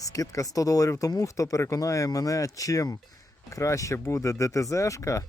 Скидка 100 доларів тому, хто переконає мене, чим краще буде DTZ-шка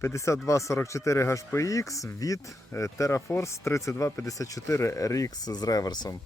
5244 HPX від е, TerraForce 3254 RX з реверсом.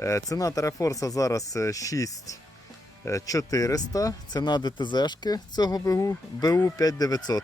Е, Ціна TerraForce зараз е, 6400, ціна DTZ-шки цього БУ, БУ 5900.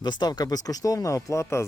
Доставка безкоштовна, оплата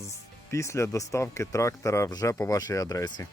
після доставки трактора вже по вашій адресі.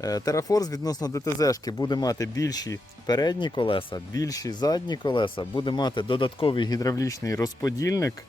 Е, TerraForce відносно DTZ буде мати більші передні колеса, більші задні колеса, буде мати додатковий гідравлічний розподільник,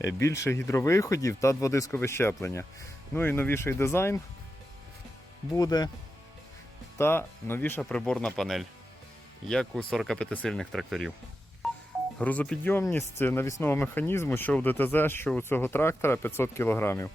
е, більше гідровиходів та дводискове щеплення. Ну і новіший дизайн буде та новіша приборна панель, як у 45-сильних тракторів. Грузопідйомність навісного механізму, що у ДТЗ, що у цього трактора 500 кг.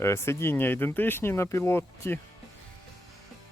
Е, Сидіння ідентичні на пілоті.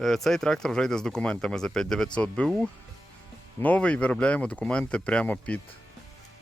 Е, Цей трактор вже йде з документами за 5900 БУ. Новий виробляємо документи прямо під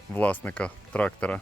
власника трактора.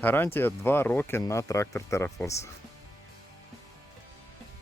Гарантія 2 роки на трактор TerraForce.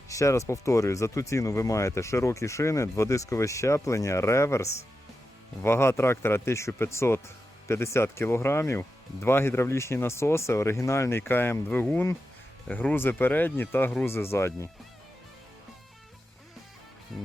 Ще раз повторюю, за ту ціну ви маєте широкі шини, дводискове щеплення, реверс, вага трактора 1550 кг, два гідравлічні насоси, оригінальний КМ двигун, грузи передні та грузи задні.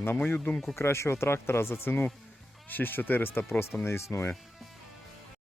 На мою думку, кращого трактора за ціну 6400 просто не існує.